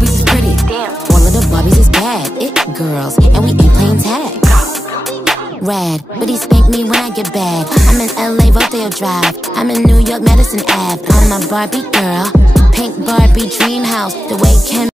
Barbies is pretty. Damn. All of the Barbies is bad. It girls, and we ain't playing tag. Rad, but he spank me when I get bad. I'm in LA, Rodeo Drive. I'm in New York, Madison Ave. I'm a Barbie girl. Pink Barbie dream house. The way Ken